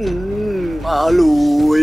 อืมอาลุย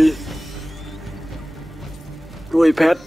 ด้วยแพท